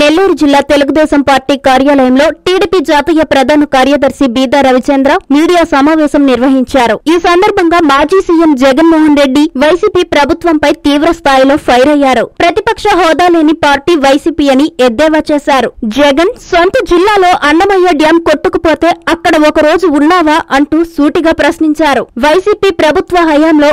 నెల్లూరు జిల్లా తెలుగుదేశం పార్టీ కార్యాలయంలో టీడీపీ జాతీయ ప్రధాన కార్యదర్శి బీదా రవిచంద్ర మీడియా సమావేశం నిర్వహించారు. ఈ సందర్భంగా మాజీ సీఎం జగన్మోహన్ రెడ్డి వైసీపీ ప్రభుత్వంపై తీవ్ర స్థాయిలో ఫైర్ అయ్యారు. ప్రతిపక్ష హోదా లేని పార్టీ వైసీపీ అని ఎద్దేవా చేశారు. జగన్ సొంత జిల్లాలో అన్నమయ్య డ్యాం కొట్టుకుపోతే అక్కడ ఒక రోజు ఉన్నావా అంటూ సూటిగా ప్రశ్నించారు. వైసీపీ ప్రభుత్వ హయాంలో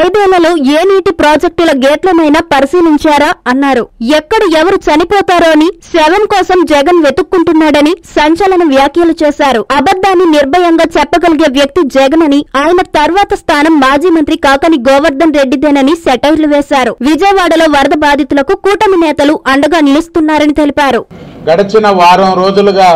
ఐదేళ్ళలో ఏ నీటి ప్రాజెక్టుల గేట్లమైనా పరిశీలించారా అన్నారు. ఎక్కడ ఎవరు చనిపోతారో అని శవం కోసం జగన్ వెతుక్కుంటున్నాడని సంచలన వ్యాఖ్యలు చేశారు. అబద్దాన్ని నిర్భయంగా చెప్పగలిగే వ్యక్తి జగన్ అని ఆయన తర్వాత స్థానం మాజీ మంత్రి కాకని గోవర్ధన్ రెడ్డిదేనని సెటైర్లు వేశారు. విజయవాడలో వరద బాధితులకు కూటమి నేతలు అండగా నిలుస్తున్నారని తెలిపారు. గడిచిన వారం రోజులుగా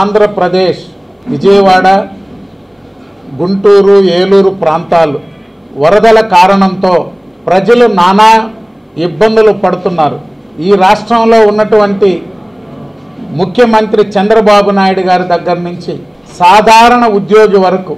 ఆంధ్రప్రదేశ్ విజయవాడ గుంటూరు ఏలూరు ప్రాంతాలు వరదల కారణంతో ప్రజలు నానా ఇబ్బందులు పడుతున్నారు. ఈ రాష్ట్రంలో ఉన్నటువంటి ముఖ్యమంత్రి చంద్రబాబు నాయుడు గారి దగ్గర నుంచి సాధారణ ఉద్యోగి వరకు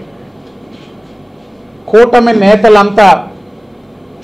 కూటమి నేతలంతా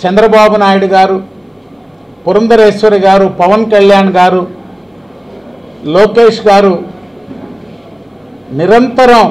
చంద్రబాబు నాయుడు గారు పురంధరేశ్వరి గారు పవన్ కళ్యాణ్ గారు లోకేష్ గారు నిరంతరం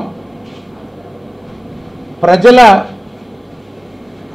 ప్రజల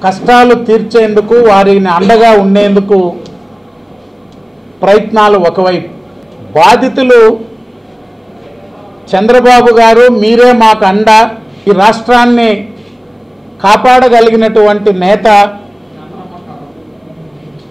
కష్టాలు తీర్చేందుకు వారిని అండగా ఉండేందుకు ప్రయత్నాలు ఒకవైపు. బాధితులు చంద్రబాబు గారు మీరే మాకు అండ ఈ రాష్ట్రాన్ని కాపాడగలిగినటువంటి నేత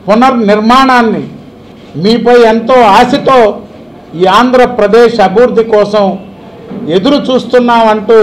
పునర్నిర్మాణాన్ని మీపై ఎంతో ఆశతో ఈ ఆంధ్రప్రదేశ్ అభివృద్ధి కోసం ఎదురు చూస్తున్నామంటూ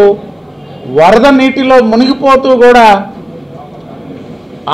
వరద నీటిలో మునిగిపోతూ కూడా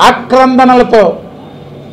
ఆక్రందనలతో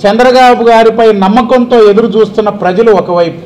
చంద్రబాబు గారిపై నమ్మకంతో ఎదురు చూస్తున్న ప్రజలు ఒకవైపు.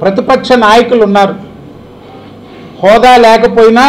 ప్రతిపక్ష నాయకులు ఉన్నారు. హోదా లేకపోయినా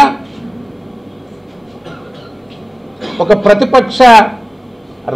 ఒక ప్రతిపక్ష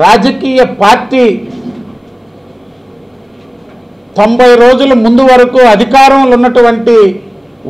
రాజకీయ పార్టీ తొంభై రోజుల ముందు వరకు అధికారంలో ఉన్నటువంటి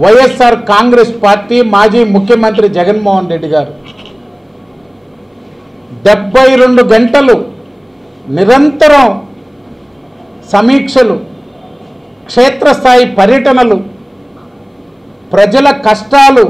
వైఎస్ఆర్ కాంగ్రెస్ పార్టీ మాజీ ముఖ్యమంత్రి జగన్మోహన్ రెడ్డి గారు. డెబ్బై రెండు గంటలు నిరంతరం సమీక్షలు క్షేత్రస్థాయి పర్యటనలు ప్రజల కష్టాలు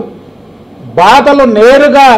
బాధలు నేరుగా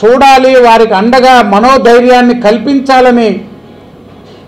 చూడాలి వారికి అండగా మనోధైర్యాన్ని కల్పించాలని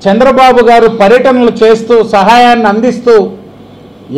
చంద్రబాబు గారు పర్యటనలు చేస్తూ సహాయాన్ని అందిస్తూ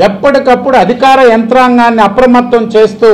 ఎప్పటికప్పుడు అధికార యంత్రాంగాన్ని అప్రమత్తం చేస్తూ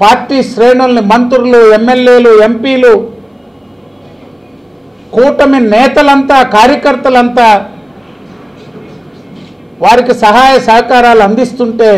పార్టీ శ్రేణుల్ని మంత్రులు ఎమ్మెల్యేలు ఎంపీలు కూటమి నేతలంతా కార్యకర్తలంతా వారికి సహాయ సహకారాలు అందిస్తుంటే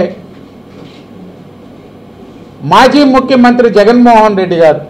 మాజీ ముఖ్యమంత్రి జగన్మోహన్ రెడ్డి గారు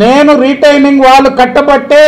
నేను రీటైనింగ్ వాళ్ళు కట్టబట్టే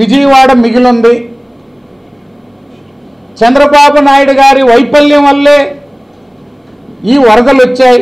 విజయవాడ మిగిలింది. చంద్రబాబు నాయుడు గారి వైఫల్యం వల్లే ఈ వరదలు వచ్చాయి.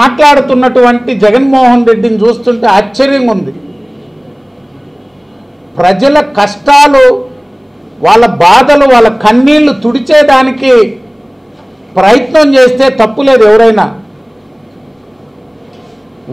మాట్లాడుతున్నటువంటి జగన్మోహన్ రెడ్డిని చూస్తుంటే ఆశ్చర్యంగా ఉంది ప్రజల కష్టాలు వాళ్ళ బాధలు వాళ్ళ కన్నీళ్ళు తుడిచేదానికి ప్రయత్నం చేస్తే తప్పులేదు ఎవరైనా.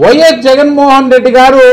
వైఎస్ జగన్మోహన్ రెడ్డి గారు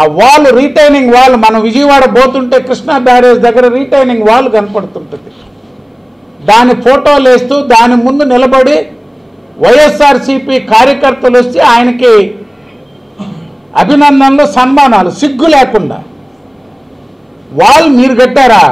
ఆ వాల్ రీటైనింగ్ వాల్ మనం విజయవాడ పోతుంటే కృష్ణా బ్యారేజ్ దగ్గర రీటైనింగ్ వాల్ కనపడుతుంటుంది. దాని ఫోటోలు వేస్తూ దాని ముందు నిలబడి వైఎస్ఆర్సీపీ కార్యకర్తలు వస్తే ఆయనకి అభినందనలు సన్మానాలు సిగ్గు లేకుండా. వాల్ మీరు కట్టారా?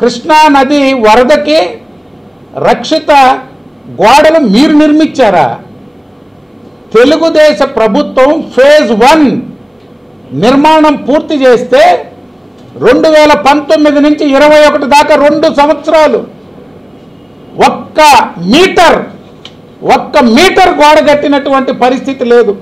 కృష్ణా నది వరదకి రక్షిత గోడలు మీరు నిర్మించారా? తెలుగుదేశ ప్రభుత్వం ఫేజ్ వన్ నిర్మాణం పూర్తి చేస్తే రెండు వేల పంతొమ్మిది నుంచి ఇరవై ఒకటి దాకా రెండు సంవత్సరాలు ఒక్క మీటర్ ఒక్క మీటర్ గోడ కట్టినటువంటి పరిస్థితి లేదు.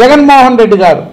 జగన్మోహన్ రెడ్డి గారు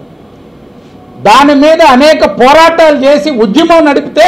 దాని మీద అనేక పోరాటాలు చేసి ఉద్యమం నడిపితే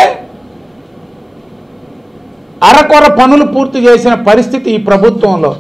అరకొర పనులు పూర్తి చేసిన పరిస్థితి ఈ ప్రభుత్వంలో.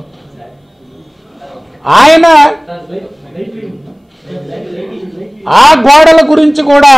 ఆయన ఆ గోడల గురించి కూడా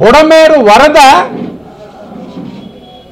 బుడమేరు వరద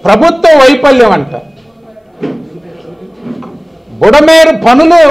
ప్రభుత్వ వైఫల్యం అంట. బుడమేరు పనులు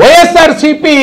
వైఎస్ఆర్సిపి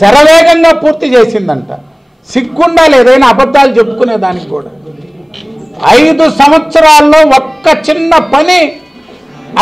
శరవేగంగా పూర్తి చేసిందంట. సిగ్గుండాలి ఏదైనా అబద్ధాలు చెప్పుకునే దానికి కూడా. ఐదు సంవత్సరాల్లో ఒక్క చిన్న పని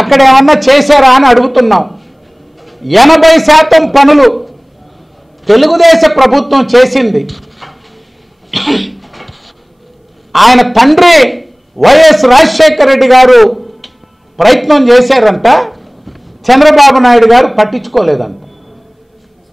అక్కడ ఏమన్నా చేశారా అని అడుగుతున్నాం. ఎనభై శాతం పనులు తెలుగుదేశ ప్రభుత్వం చేసింది. ఆయన తండ్రి వైఎస్ రాజశేఖర రెడ్డి గారు ప్రయత్నం చేశారంట. చంద్రబాబు నాయుడు గారు పట్టించుకోలేదంట.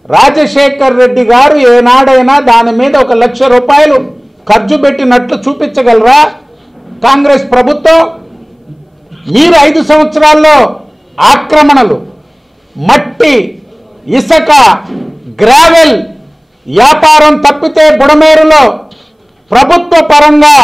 రాజశేఖర్ రెడ్డి గారు ఏనాడైనా దాని మీద ఒక లక్ష రూపాయలు ఖర్చు పెట్టినట్లు చూపించగలరా? కాంగ్రెస్ ప్రభుత్వం మీరు ఐదు సంవత్సరాల్లో ఆక్రమణలు మట్టి ఇసుక గ్రావెల్ వ్యాపారం తప్పితే బుడమేరులో ప్రభుత్వ పరంగా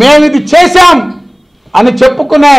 మేము ఇది చేశాం అని చెప్పుకునే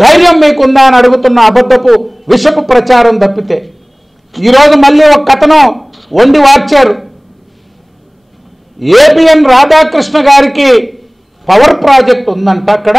ధైర్యం మీకుందా అని అడుగుతున్న అబద్ధపు విషపు ప్రచారం తప్పితే. ఈరోజు మళ్ళీ ఒక కథనం వండి వార్చారు. ఏబిఎన్ రాధాకృష్ణ గారికి పవర్ ప్రాజెక్ట్ ఉందంట అక్కడ.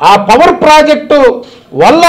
ఆ పవర్ ప్రాజెక్టు వల్ల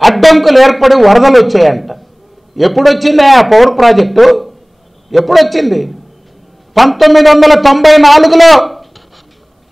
అడ్డంకులు ఏర్పడి వరదలు వచ్చాయంట. ఎప్పుడు వచ్చింది ఆ పవర్ ప్రాజెక్టు? ఎప్పుడు వచ్చింది పంతొమ్మిది వందల తొంభై నాలుగులో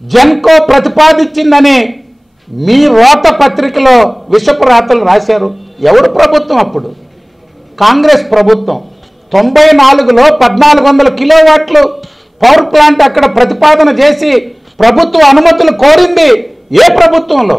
జెన్కో ప్రతిపాదించిందని మీ రోత పత్రికలో విషపు రాతలు రాశారు. ఎవరు ప్రభుత్వం అప్పుడు? కాంగ్రెస్ ప్రభుత్వం. తొంభై నాలుగులో పద్నాలుగు వందల కిలోవాట్లు పవర్ ప్లాంట్ అక్కడ ప్రతిపాదన చేసి ప్రభుత్వ అనుమతులు కోరింది ఏ ప్రభుత్వంలో?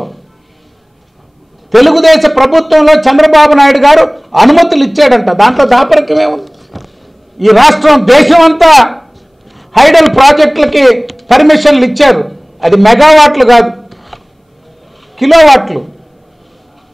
తెలుగుదేశ ప్రభుత్వంలో చంద్రబాబు నాయుడు గారు అనుమతులు ఇచ్చాడంట. దాంట్లో దాపరికమే ఉంది. ఈ రాష్ట్రం దేశం అంతా హైడల్ ప్రాజెక్టులకి పర్మిషన్లు ఇచ్చారు. అది మెగావాట్లు కాదు. కిలోవాట్లు.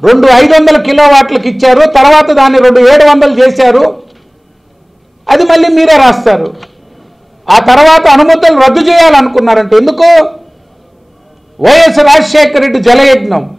రెండు ఐదు వందల కిలోవాట్లకు ఇచ్చారు. తర్వాత దాన్ని రెండు ఏడు వందలు చేశారు. అది మళ్ళీ మీరే రాస్తారు. ఆ తర్వాత అనుమతులు రద్దు చేయాలనుకున్నారంటే ఎందుకు? వైఎస్ రాజశేఖర రెడ్డి జలయజ్ఞం.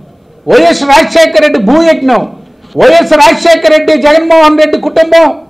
వైఎస్ రాజశేఖర రెడ్డి భూయజ్ఞం. వైఎస్ రాజశేఖర రెడ్డి జగన్మోహన్ రెడ్డి కుటుంబం.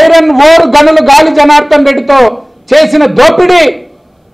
ఐరన్ ఓర్ గనులు గాలి జనార్దన్ రెడ్డితో చేసిన దోపిడీ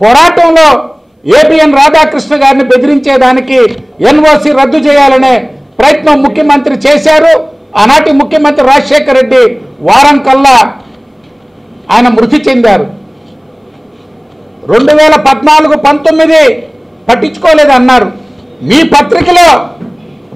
పోరాటంలో ఏబిఎన్ రాధాకృష్ణ గారిని బెదిరించేదానికి ఎన్ఓసి రద్దు చేయాలనే ప్రయత్నం ముఖ్యమంత్రి చేశారు. ఆనాటి ముఖ్యమంత్రి రాజశేఖర రెడ్డి వారం కల్లా ఆయన మృతి చెందారు. రెండు వేల పద్నాలుగు పంతొమ్మిది పట్టించుకోలేదు అన్నారు మీ పత్రికలో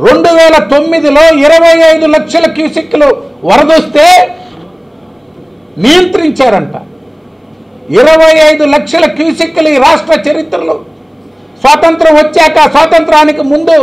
రెండు వేల తొమ్మిదిలో ఇరవై ఐదు లక్షల క్యూసిక్లు వరదొస్తే నియంత్రించారంట. ఇరవై ఐదు లక్షల క్యూసిక్లు ఈ రాష్ట్ర చరిత్రలో స్వాతంత్రం వచ్చాక స్వాతంత్రానికి ముందు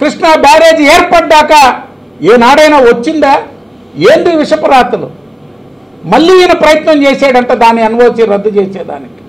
కృష్ణా బ్యారేజ్ ఏర్పడ్డాక ఏనాడైనా వచ్చిందా? ఏంది విషపరాతలు? మళ్ళీ ఈయన ప్రయత్నం చేశాడంట దాన్ని అనుభవించి రద్దు చేసేదానికి.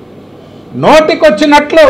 నోటికొచ్చినట్లు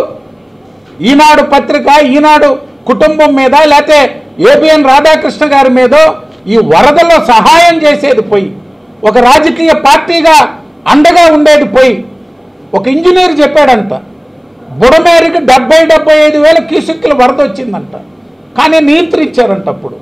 ఈనాడు పత్రిక ఈనాడు కుటుంబం మీద లేకపోతే ఏబిఎన్ రాధాకృష్ణ గారి మీద ఈ వరదలో సహాయం చేసేది పోయి ఒక రాజకీయ పార్టీగా అండగా ఉండేది పోయి ఒక ఇంజనీర్ చెప్పాడంట బుడమేరికి డెబ్బై డెబ్బై ఐదు వేల క్యూసిక్ల వరద వచ్చిందంట. కానీ నియంత్రించారంట అప్పుడు.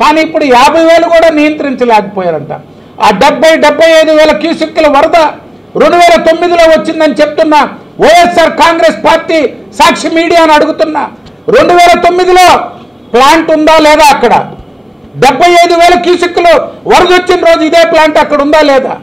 కానీ ఇప్పుడు యాభై వేలు కూడా నియంత్రించలేకపోయారంట. ఆ డెబ్బై డెబ్బై ఐదు వేల క్యూసిక్ల వరద రెండు వేల తొమ్మిదిలో వచ్చిందని చెప్తున్నా వైఎస్ఆర్ కాంగ్రెస్ పార్టీ సాక్షి మీడియాను అడుగుతున్నా. రెండు వేల తొమ్మిదిలో ప్లాంట్ ఉందా లేదా అక్కడ? డెబ్బై ఐదు వేల క్యూసిక్లు వరదొచ్చిన రోజు ఇదే ప్లాంట్ అక్కడ ఉందా లేదా?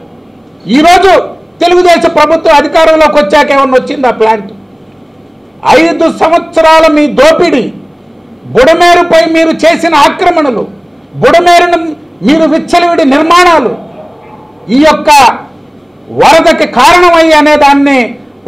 ఈరోజు తెలుగుదేశం ప్రభుత్వం అధికారంలోకి వచ్చాక ఏమన్నా వచ్చిందా ప్లాంట్? ఐదు సంవత్సరాల మీ దోపిడీ బుడమేరుపై మీరు చేసిన ఆక్రమణలు బుడమేరును మీరు విచ్చలవిడి నిర్మాణాలు ఈ యొక్క వరదకి కారణమయ్యి అనే దాన్ని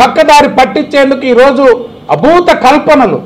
పక్కదారి పట్టించేందుకు ఈరోజు అభూత కల్పనలు.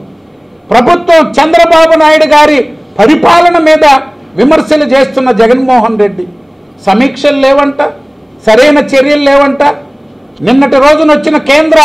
ప్రభుత్వం చంద్రబాబు నాయుడు గారి పరిపాలన మీద విమర్శలు చేస్తున్న జగన్మోహన్ రెడ్డి. సమీక్షలు లేవంట సరైన చర్యలు లేవంట. నిన్నటి రోజున వచ్చిన కేంద్ర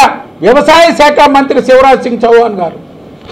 వ్యవసాయ శాఖ మంత్రి శివరాజ్ సింగ్ చౌహాన్ గారు.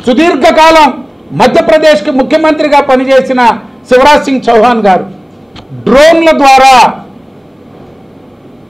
సుదీర్ఘకాలం మధ్యప్రదేశ్కి ముఖ్యమంత్రిగా పనిచేసిన శివరాజ్ సింగ్ చౌహాన్ గారు. డ్రోన్ల ద్వారా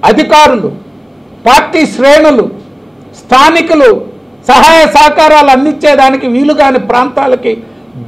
అధికారులు పార్టీ శ్రేణులు స్థానికులు సహాయ సహకారాలు అందించేదానికి వీలుగాని ప్రాంతాలకి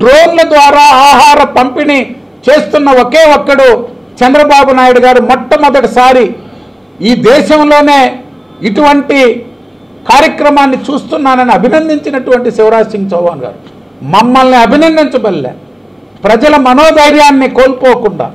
డ్రోన్ల ద్వారా ఆహార పంపిణీ చేస్తున్న ఒకే ఒక్కడు చంద్రబాబు నాయుడు గారు మొట్టమొదటిసారి ఈ దేశంలోనే ఇటువంటి కార్యక్రమాన్ని చూస్తున్నానని అభినందించినటువంటి శివరాజ్ సింగ్ చౌహాన్ గారు. మమ్మల్ని అభినందించబల్లే ప్రజల మనోధైర్యాన్ని కోల్పోకుండా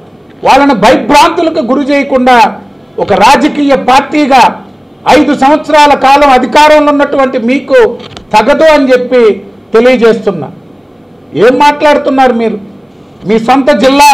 వాళ్ళని భయభ్రాంతులకు గురి చేయకుండా ఒక రాజకీయ పార్టీగా ఐదు సంవత్సరాల కాలం అధికారంలో ఉన్నటువంటి మీకు తగదు అని చెప్పి తెలియజేస్తున్నా. ఏం మాట్లాడుతున్నారు మీరు? మీ సొంత జిల్లా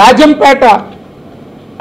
రాజంపేట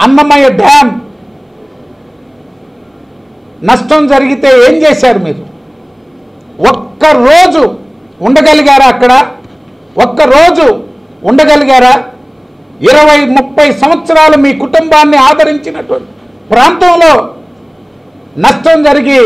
అన్నమయ్య డ్యామ్ నష్టం జరిగితే ఏం చేశారు మీరు? ఒక్క రోజు ఉండగలిగారా అక్కడ? ఒక్క రోజు ఉండగలిగారా? ఇరవై ముప్పై సంవత్సరాలు మీ కుటుంబాన్ని ఆదరించినటువంటి ప్రాంతంలో నష్టం జరిగి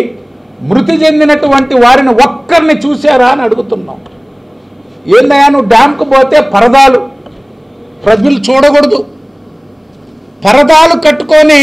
మృతి చెందినటువంటి వారిని ఒక్కరిని చూశారా అని అడుగుతున్నాం. ఏందయ్యా నువ్వు డ్యామ్కు పోతే పరదాలు. ప్రజలు చూడకూడదు. పరదాలు కట్టుకొని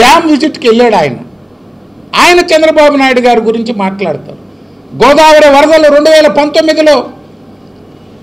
డ్యామ్ విజిట్కి వెళ్ళాడు ఆయన. ఆయన చంద్రబాబు నాయుడు గారి గురించి మాట్లాడతారు గోదావరి వరదలు రెండు వేల పంతొమ్మిదిలో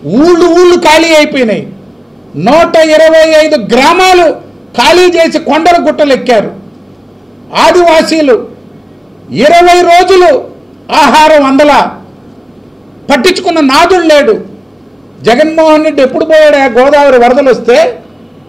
ఊళ్ళు ఊళ్ళు ఖాళీ అయిపోయినాయి. నూట ఇరవై ఐదు గ్రామాలు ఖాళీ చేసి కొండల గుట్టలు ఎక్కారు ఆదివాసీలు ఇరవై రోజులు ఆహారం అందలా పట్టించుకున్న నాదుడు లేడు. జగన్మోహన్ రెడ్డి ఎప్పుడు పోయాడు? ఆ గోదావరి వరదలు వస్తే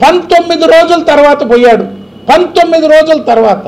పంతొమ్మిది రోజుల తర్వాత పోయాడు. పంతొమ్మిది రోజుల తర్వాత.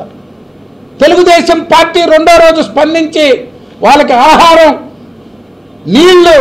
తెలుగుదేశం పార్టీ రెండో రోజు స్పందించి వాళ్ళకి ఆహారం నీళ్ళు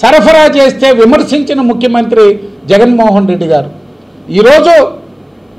సరఫరా చేస్తే విమర్శించిన ముఖ్యమంత్రి జగన్మోహన్ రెడ్డి గారు. ఈరోజు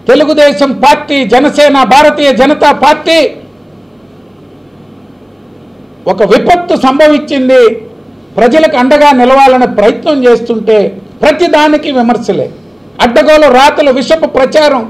తెలుగుదేశం పార్టీ జనసేన భారతీయ జనతా పార్టీ ఒక విపత్తు సంభవించింది. ప్రజలకు అండగా నిలవాలనే ప్రయత్నం చేస్తుంటే ప్రతిదానికి విమర్శలే. అడ్డగోలు రాతలు విషపు ప్రచారం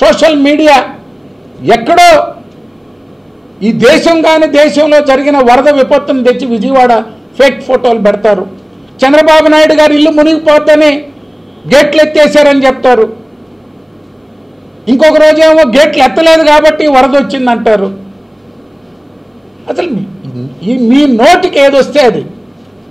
సోషల్ మీడియా ఎక్కడో ఈ దేశం కాని దేశంలో జరిగిన వరద విపత్తును తెచ్చి విజయవాడ ఫేక్ ఫోటోలు పెడతారు. చంద్రబాబు నాయుడు గారు ఇల్లు మునిగిపోద్దని గేట్లు ఎత్తేసారని చెప్తారు. ఇంకొక రోజేమో గేట్లు ఎత్తలేదు కాబట్టి వరద వచ్చిందంటారు. అసలు ఈ మీ నోటికి ఏదొస్తే అది.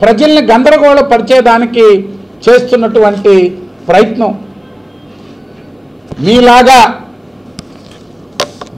ప్రజల్ని గందరగోళపరిచేదానికి చేస్తున్నటువంటి ప్రయత్నం. మీలాగా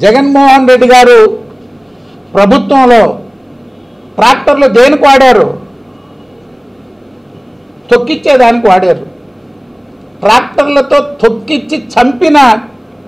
జగన్మోహన్ రెడ్డి గారు ప్రభుత్వంలో ట్రాక్టర్లు దేనికి వాడారు? తొక్కిచ్చేదానికి వాడారు. ట్రాక్టర్లతో తొక్కిచ్చి చంపిన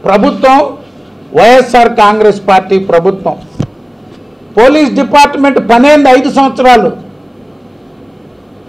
ప్రభుత్వం వైఎస్ఆర్ కాంగ్రెస్ పార్టీ ప్రభుత్వం. పోలీస్ డిపార్ట్మెంట్ పనేంది ఐదు సంవత్సరాలు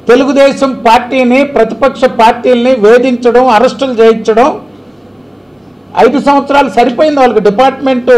తెలుగుదేశం పార్టీని ప్రతిపక్ష పార్టీల్ని వేధించడం అరెస్టులు చేయించడం ఐదు సంవత్సరాలు సరిపోయింది వాళ్ళకి డిపార్ట్మెంటు.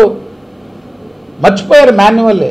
మర్చిపోయారు మాన్యువల్లే.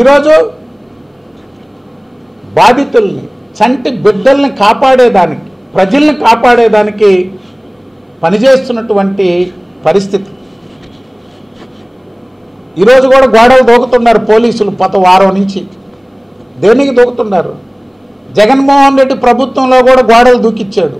ఈరోజు బాధితుల్ని చంటి బిడ్డల్ని కాపాడేదానికి ప్రజల్ని కాపాడేదానికి పనిచేస్తున్నటువంటి పరిస్థితి. ఈరోజు కూడా గోడలు దూకుతున్నారు పోలీసులు గత వారం నుంచి. దేనికి దూకుతున్నారు? జగన్మోహన్ రెడ్డి ప్రభుత్వంలో కూడా గోడలు దూకిచ్చాడు.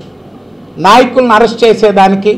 నాయకులను అరెస్ట్ చేసేదానికి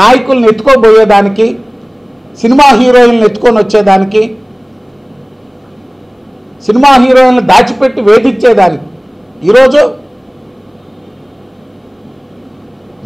నాయకులను ఎత్తుకోబోయేదానికి సినిమా హీరోయిన్లు ఎత్తుకొని వచ్చేదానికి సినిమా హీరోయిన్లు దాచిపెట్టి వేధించేదానికి. ఈరోజు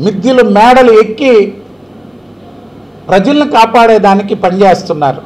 మిద్దిలు మేడలు ఎక్కి ప్రజలను కాపాడేదానికి పనిచేస్తున్నారు.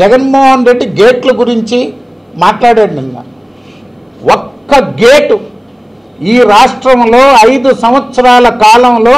జగన్మోహన్ రెడ్డి గేట్ల గురించి మాట్లాడాడు నిన్న. ఒక్క గేటు ఈ రాష్ట్రంలో ఐదు సంవత్సరాల కాలంలో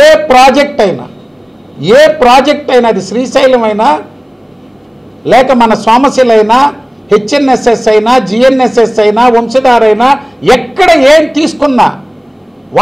ఏ ప్రాజెక్ట్ అయినా ఏ ప్రాజెక్ట్ అయినా అది శ్రీశైలం అయినా లేక మన సోమశిలైనా హెచ్ఎన్ఎస్ఎస్ అయినా జిఎన్ఎస్ఎస్ అయినా వంశధారైనా ఎక్కడ ఏం తీసుకున్నా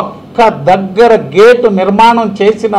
ఒక్క దగ్గర గేటు నిర్మాణం చేసిన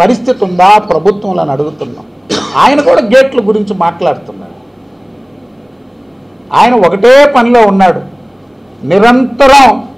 పరిస్థితి ఉందా ప్రభుత్వంలో అడుగుతున్నాం. ఆయన కూడా గేట్ల గురించి మాట్లాడుతున్నాడు. ఆయన ఒకటే పనిలో ఉన్నాడు. నిరంతరం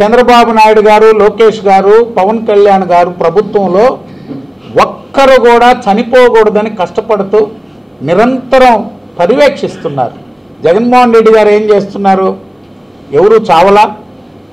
చంద్రబాబు నాయుడు గారు లోకేష్ గారు పవన్ కళ్యాణ్ గారు ప్రభుత్వంలో ఒక్కరు కూడా చనిపోకూడదని కష్టపడుతూ నిరంతరం పర్యవేక్షిస్తున్నారు. జగన్మోహన్ రెడ్డి గారు ఏం చేస్తున్నారు? ఎవరు చావలా?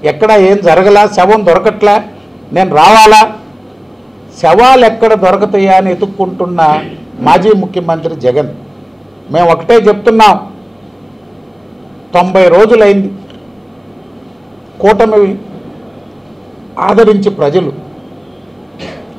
ఎక్కడ ఏం జరగలా? శవం దొరకట్లా? నేను రావాలా? శవాలు ఎక్కడ దొరకతాయా అని ఎతుక్కుంటున్న మాజీ ముఖ్యమంత్రి జగన్ మేము ఒకటే చెప్తున్నాం తొంభై రోజులైంది. కూటమి ఆదరించి ప్రజలు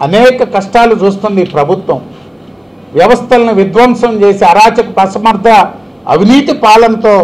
అనేక కష్టాలు చూస్తుంది ప్రభుత్వం. వ్యవస్థలను విధ్వంసం చేసి అరాచక అసమర్థ అవినీతి పాలనతో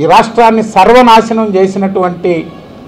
ఈ రాష్ట్రాన్ని సర్వనాశనం చేసినటువంటి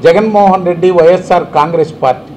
జగన్మోహన్ రెడ్డి వైఎస్ఆర్ కాంగ్రెస్ పార్టీ.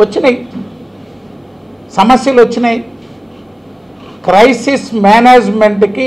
వచ్చినాయి. సమస్యలు వచ్చినాయి. క్రైసిస్ మేనేజ్మెంట్కి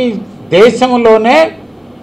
దేశంలోనే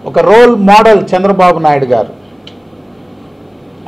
ఒక రోల్ మోడల్ చంద్రబాబు నాయుడు గారు.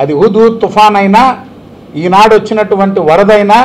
అది హుదూ తుఫాన్ అయినా ఈనాడు వచ్చినటువంటి వరదైనా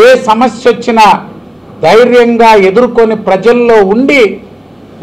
ఏ సమస్య వచ్చినా ధైర్యంగా ఎదుర్కొని ప్రజల్లో ఉండి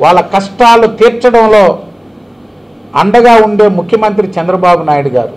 వాళ్ళ కష్టాలు తీర్చడంలో అండగా ఉండే ముఖ్యమంత్రి చంద్రబాబు నాయుడు గారు.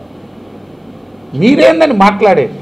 మీరేందని మాట్లాడేది?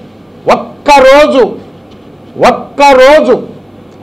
ఒక్కరోజు ఒక్కరోజు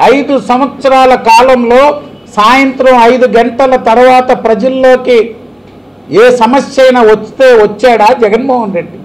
ఐదు సంవత్సరాల కాలంలో సాయంత్రం ఐదు గంటల తర్వాత ప్రజల్లోకి ఏ సమస్య అయినా వస్తే వచ్చాడా జగన్మోహన్ రెడ్డి?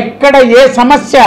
ఎక్కడ ఏ సమస్య?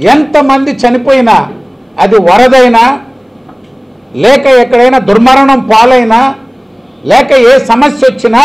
ఎంతమంది చనిపోయినా అది వరదైనా లేక ఎక్కడైనా దుర్మరణం పాలైనా లేక ఏ సమస్య వచ్చినా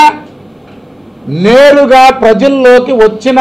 నేరుగా ప్రజల్లోకి వచ్చిన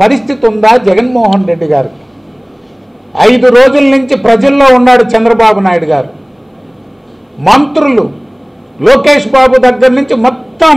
పరిస్థితి ఉందా జగన్మోహన్ రెడ్డి గారికి? ఐదు రోజుల నుంచి ప్రజల్లో ఉన్నాడు చంద్రబాబు నాయుడు గారు. మంత్రులు లోకేష్ బాబు దగ్గర నుంచి మొత్తం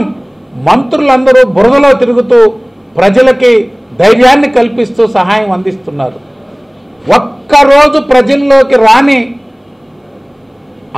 మంత్రులందరూ బురదలో తిరుగుతూ ప్రజలకి ధైర్యాన్ని కల్పిస్తూ సహాయం అందిస్తున్నారు. ఒక్కరోజు ప్రజల్లోకి రాని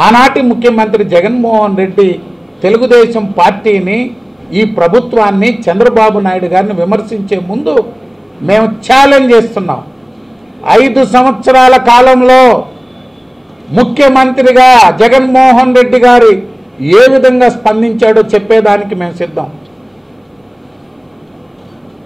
ఆనాటి ముఖ్యమంత్రి జగన్మోహన్ రెడ్డి తెలుగుదేశం పార్టీని ఈ ప్రభుత్వాన్ని చంద్రబాబు నాయుడు గారిని విమర్శించే ముందు మేము ఛాలెంజ్ చేస్తున్నాం. ఐదు సంవత్సరాల కాలంలో ముఖ్యమంత్రిగా జగన్మోహన్ రెడ్డి గారి ఏ విధంగా స్పందించాడో చెప్పేదానికి మేము సిద్ధం.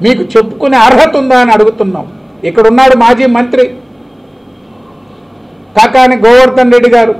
మీకు చెప్పుకునే అర్హత ఉందా అని అడుగుతున్నాం. ఇక్కడ ఉన్నాడు మాజీ మంత్రి కాకాని గోవర్ధన్ రెడ్డి గారు.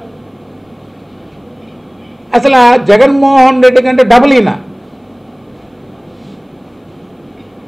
అసలు జగన్మోహన్ రెడ్డి కంటే డబుల్ ఈయన.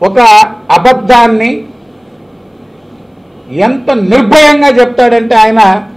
ఒక అబద్ధాన్ని ఎంత నిర్భయంగా చెప్తాడంటే ఆయన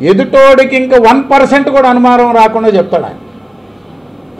ఎదుటోడికి ఇంకా వన్ పర్సెంట్ కూడా అనుమానం రాకుండా చెప్తాడు ఆయన.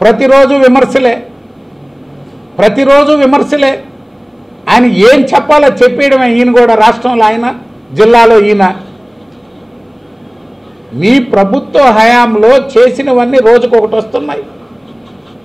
ప్రతిరోజు విమర్శలే. ప్రతిరోజు విమర్శలే. ఆయన ఏం చెప్పాలో చెప్పేయడమే ఈయన కూడా రాష్ట్రంలో ఆయన జిల్లాలో ఈయన. మీ ప్రభుత్వ హయాంలో చేసినవన్నీ రోజుకొకటి వస్తున్నాయి.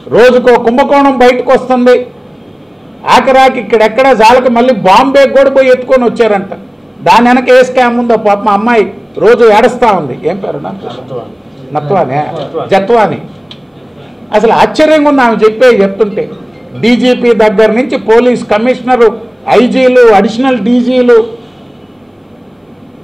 రోజుకో కుంభకోణం బయటకు వస్తుంది. ఆఖరాకి ఇక్కడెక్కడ జాలకి మళ్ళీ బాంబే కూడా పోయి ఎత్తుకొని వచ్చారంట. దాని వెనక ఏ స్కామ్ ఉందో పాప మా అమ్మాయి రోజు ఏడుస్తా ఉంది. ఏం పేరు? నత్వానే. జత్వాని. అసలు ఆశ్చర్యంగా ఉంది ఆమె చెప్పే చెప్తుంటే. డీజీపీ దగ్గర నుంచి పోలీస్ కమిషనరు ఐజీలు అడిషనల్ డీజీలు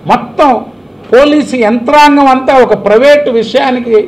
మొత్తం పోలీసు యంత్రాంగం అంతా ఒక ప్రైవేటు విషయానికి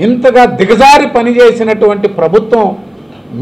ఇంతగా దిగజారి పనిచేసినటువంటి ప్రభుత్వం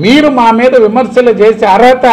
మీరు మా మీద విమర్శలు చేసే అర్హత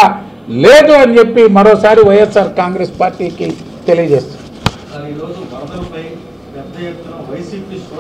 లేదు అని చెప్పి మరోసారి వైఎస్ఆర్ కాంగ్రెస్ పార్టీకి తెలియజేస్తుంది.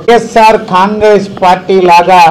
వైఎస్ఆర్ కాంగ్రెస్ పార్టీ లాగా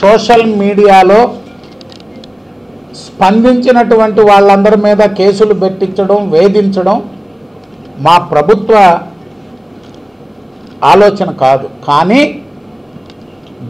సోషల్ మీడియాలో స్పందించినటువంటి వాళ్ళందరి మీద కేసులు పెట్టించడం వేధించడం మా ప్రభుత్వ ఆలోచన కాదు. కానీ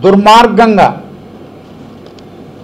దుర్మార్గంగా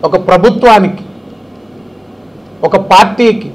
ఒక ప్రభుత్వానికి ఒక పార్టీకి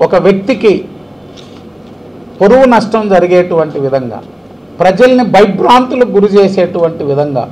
ఒక వ్యక్తికి పొరుగు నష్టం జరిగేటువంటి విధంగా ప్రజల్ని భయభ్రాంతులకు గురి చేసేటువంటి విధంగా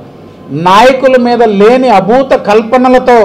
నాయకుల మీద లేని అభూత కల్పనలతో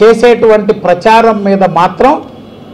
చేసేటువంటి ప్రచారం మీద మాత్రం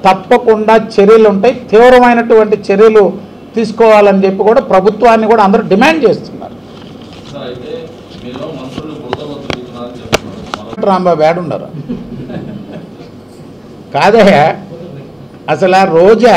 తప్పకుండా చర్యలు ఉంటాయి. తీవ్రమైనటువంటి చర్యలు తీసుకోవాలని చెప్పి కూడా ప్రభుత్వాన్ని కూడా అందరూ డిమాండ్ చేస్తున్నారు. రాంబాబు ఏడున్నారు కాదయ్యా అసలు ఆ రోజా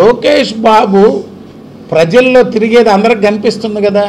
లోకేష్ బాబు ప్రజల్లో తిరిగేది అందరికి కనిపిస్తుంది కదా.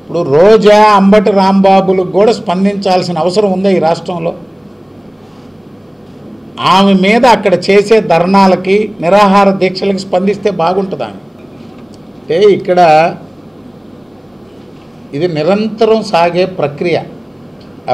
ఇప్పుడు రోజా అంబటి రాంబాబులకు కూడా స్పందించాల్సిన అవసరం ఉందా ఈ రాష్ట్రంలో? ఆమె మీద అక్కడ చేసే ధర్నాలకి నిరాహార దీక్షలకి స్పందిస్తే బాగుంటుంది? ఆమె అంటే ఇక్కడ ఇది నిరంతరం సాగే ప్రక్రియ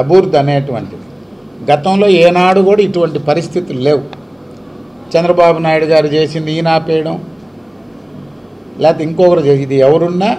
అభివృద్ధి అనేటువంటిది. గతంలో ఏనాడు కూడా ఇటువంటి పరిస్థితులు లేవు. చంద్రబాబు నాయుడు గారు చేసింది ఈయన ఆపేయడం లేకపోతే ఇంకొకరు ఇది ఎవరున్నా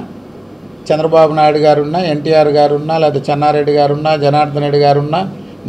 చంద్రబాబు నాయుడు గారున్నా ఎన్టీఆర్ గారున్నా లేకపోతే చెన్నారెడ్డి గారున్నా జనార్దన్ రెడ్డి గారున్నా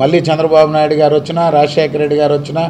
మళ్ళీ చంద్రబాబు నాయుడు గారు వచ్చినా రాజశేఖర రెడ్డి గారు వచ్చినా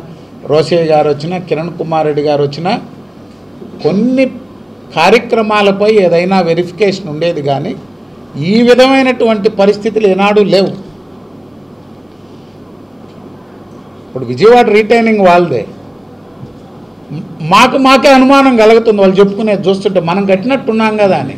రోసయ్య గారు వచ్చినా కిరణ్ కుమార్ రెడ్డి గారు వచ్చినా కొన్ని కార్యక్రమాలపై ఏదైనా వెరిఫికేషన్ ఉండేది కానీ ఈ విధమైనటువంటి పరిస్థితులు ఏనాడు లేవు. ఇప్పుడు విజయవాడ రీటైనింగ్ వాళ్ళదే. మాకు మాకే అనుమానం కలుగుతుంది వాళ్ళు చెప్పుకునేది చూస్తుంటే మనం కట్టినట్టున్నాం కదా అని.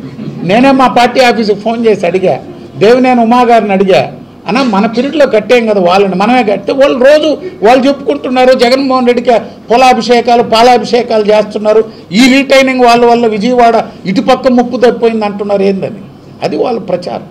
నేనే మా పార్టీ ఆఫీస్కి ఫోన్ చేసి అడిగా దేవినేని ఉమా గారిని అడిగా అన్న మన పీరియడ్లో కట్టేం కదా వాళ్ళని మనమే కడితే వాళ్ళు రోజు వాళ్ళు చెప్పుకుంటున్నారు జగన్మోహన్ రెడ్డికి పొలాభిషేకాలు పాలాభిషేకాలు చేస్తున్నారు ఈ రీటైనింగ్ వాళ్ళ వల్ల విజయవాడ ఇటుపక్క ముప్పు తప్పిపోయింది అంటున్నారు ఏందని. అది వాళ్ళ ప్రచారం.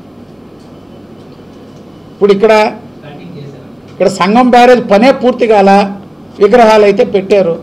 ఇప్పుడు ఇక్కడ ఇక్కడ సంఘం బ్యారేజ్ పనే పూర్తి కాల విగ్రహాలు అయితే పెట్టారు.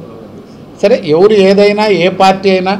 సరే ఎవరు ఏదైనా ఏ పార్టీ అయినా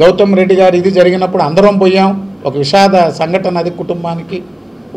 గౌతమ్ రెడ్డి గారు ఇది జరిగినప్పుడు అందరం పోయాం. ఒక విషాద సంఘటన అది కుటుంబానికి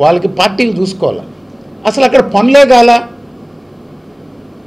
వాళ్ళకి పార్టీలు చూసుకోవాలి? అసలు అక్కడ పనులే కాల.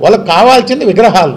వాళ్ళకి కావాల్సింది విగ్రహాలు.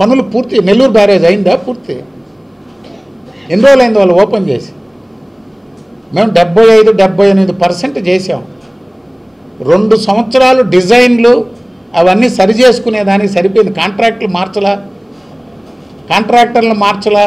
పనులు పూర్తి నెల్లూరు బ్యారేజ్ అయిందా? పూర్తి. ఎన్ని రోజులు వాళ్ళు ఓపెన్ చేసి? మేము డెబ్బై ఐదు డెబ్బై ఎనిమిది పర్సెంట్ చేసాం రెండు సంవత్సరాలు డిజైన్లు అవన్నీ సరి చేసుకునేదానికి సరిపోయింది. కాంట్రాక్టులు మార్చలా? కాంట్రాక్టర్లు మార్చలా?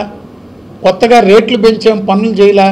కొత్తగా రేట్లు పెంచాం పనులు చేయలా?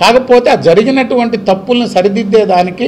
కాకపోతే ఆ జరిగినటువంటి తప్పులను సరిదిద్దేదానికి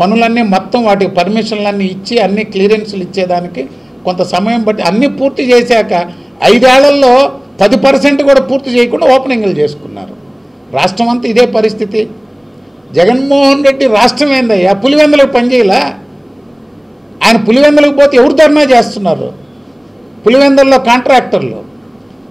పనులన్నీ మొత్తం వాటికి పర్మిషన్లన్నీ ఇచ్చి అన్ని క్లియరెన్స్లు ఇచ్చేదానికి కొంత సమయం బట్టి అన్నీ పూర్తి చేశాక ఐదేళ్ళలో పది పర్సెంట్ కూడా పూర్తి చేయకుండా ఓపెనింగ్లు చేసుకున్నారు. రాష్ట్రం అంతా ఇదే పరిస్థితి. జగన్మోహన్ రెడ్డి రాష్ట్రం ఏందయ్యా? పులివెందులకు పనిచేయలా ఆయన పులివెందులకు పోతే ఎవరు ధర్నా చేస్తున్నారు? పులివెందుల్లో కాంట్రాక్టర్లు.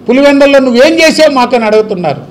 పులివెందుల్లో నువ్వేం చేసావు మాకని అడుగుతున్నారు.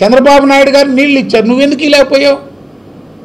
చంద్రబాబు నాయుడు గారు నీళ్ళు ఇచ్చారు. నువ్వెందుకు ఇలేకపోయావు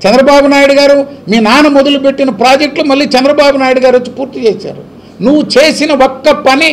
చంద్రబాబు నాయుడు గారు మీ నాన్న మొదలుపెట్టిన ప్రాజెక్టులు మళ్ళీ చంద్రబాబు నాయుడు గారు వచ్చి పూర్తి చేశారు. నువ్వు చేసిన ఒక్క పని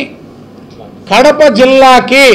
కడప జిల్లాకి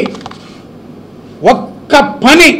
ఒక్క పని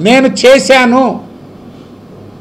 నేను చేశాను.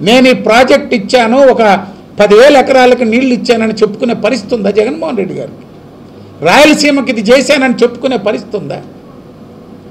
నేను ఈ ప్రాజెక్ట్ ఇచ్చాను ఒక పదివేల ఎకరాలకు నీళ్ళు ఇచ్చానని చెప్పుకునే పరిస్థితి ఉందా జగన్మోహన్ రెడ్డి గారికి? రాయలసీమకి ఇది చేశానని చెప్పుకునే పరిస్థితి ఉందా?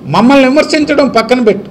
మమ్మల్ని విమర్శించడం పక్కన పెట్టు.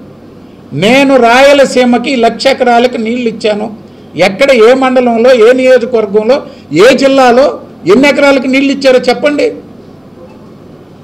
నేను రాయలసీమకి లక్ష ఎకరాలకు నీళ్ళు ఇచ్చాను. ఎక్కడ ఏ మండలంలో ఏ నియోజకవర్గంలో ఏ జిల్లాలో ఎన్ని ఎకరాలకు నీళ్ళు ఇచ్చారో చెప్పండి.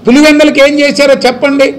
పులివెందులకి ఏం చేశారో చెప్పండి.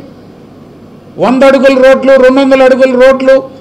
వంద అడుగుల రోడ్లు రెండు వందల అడుగుల రోడ్లు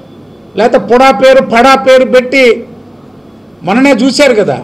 లేకపోతే పొడా పేరు పడా పేరు పెట్టి మొన్ననే చూశారు కదా.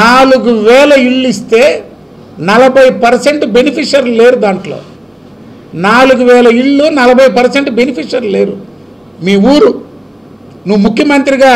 నాలుగు వేల ఇళ్ళు ఇస్తే నలభై పర్సెంట్ బెనిఫిషియర్ లేరు దాంట్లో. నాలుగు వేల ఇళ్ళు నలభై పర్సెంట్ బెనిఫిషియర్ లేరు. మీ ఊరు నువ్వు ముఖ్యమంత్రిగా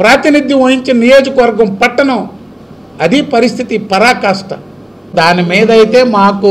ప్రాతినిధ్యం వహించిన నియోజకవర్గం పట్టణం అది పరిస్థితి పరాకాష్ట. దాని మీద అయితే మాకు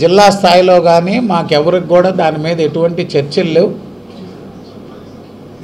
జిల్లా స్థాయిలో కానీ మాకెవరికి కూడా దాని మీద ఎటువంటి చర్చలు లేవు.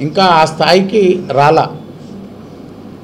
ఇంకా ఆ స్థాయికి రాలా.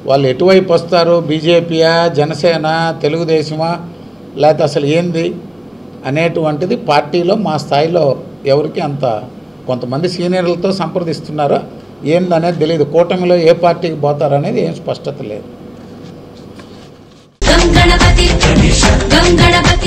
వాళ్ళు ఎటువైపు వస్తారు? బీజేపీయా? జనసేన? తెలుగుదేశమా? లేకపోతే అసలు ఏంది? అనేటువంటిది పార్టీలో మా స్థాయిలో ఎవరికి అంత కొంతమంది సీనియర్లతో సంప్రదిస్తున్నారో? ఏందనేది తెలియదు కూటమిలో ఏ పార్టీకి పోతారనేది ఏం స్పష్టత లేదు.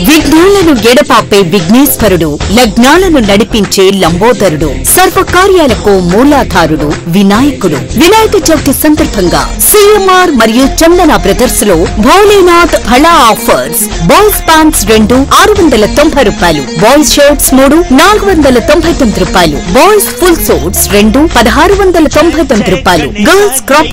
విఘ్నాలను ఎడపాపే విఘ్నేశ్వరుడు లగ్నాలను నడిపించే లంబోదరుడు సర్వకార్యాలకు మూలాధారుడు వినాయకుడు. వినాయక చవితి సందర్భంగా సిఎంఆర్ మరియు చందన బ్రదర్స్లో భోలేనాథ్ హళా ఆఫర్స్. బాయ్స్ ప్యాంట్స్ రెండు ఆరు వందల తొంభై రూపాయలు. బాయ్స్ షర్ట్స్ మూడు నాలుగు వందల తొంభై తొమ్మిది రూపాయలు. బాయ్స్ ఫుల్ సూట్స్ రెండు పదహారు వందల తొంభై తొమ్మిది రూపాయలు. గర్ల్స్ క్రాప్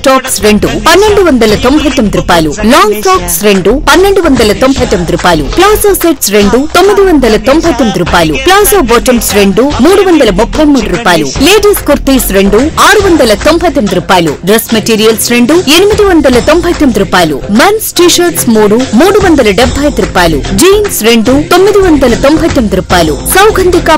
టాప్స్ రెండు పన్నెండు వందల తొంభై తొమ్మిది రూపాయలు. లాంగ్ ఫ్రాక్స్ రెండు పన్నెండు వందల తొంభై తొమ్మిది రూపాయలు. ప్లాజో సెట్స్ రెండు తొమ్మిది వందల తొంభై తొమ్మిది రూపాయలు. ప్లాజో బాటమ్స్ రెండు మూడు వందల ముప్పై మూడు రూపాయలు. లేడీస్ కుర్తీస్ రెండు ఆరు వందల తొంభై తొమ్మిది రూపాయలు. డ్రెస్ మెటీరియల్స్ రెండు ఎనిమిది వందల తొంభై తొమ్మిది రూపాయలు. మెన్స్ టీ షర్ట్స్ మూడు మూడు వందల డెబ్బై ఐదు రూపాయలు. జీన్స్ రెండు తొమ్మిది వందల తొంభై తొమ్మిది రూపాయలు. సౌగంధిక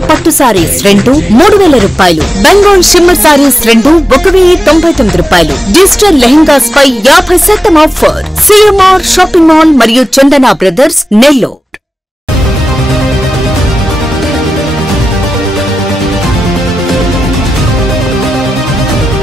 పట్టు సారీస్ రెండు మూడు వేల రూపాయలు. బెంగాల్ షిమ్మర్ సారీస్ రెండు ఒక వెయ్యి తొంభై తొమ్మిది రూపాయలు. డిజిటల్ లెహంగాస్ పై యాభై శాతం ఆఫర్. సిఎంఆర్ షాపింగ్ మాల్ మరియు చందనా బ్రదర్స్ नेलो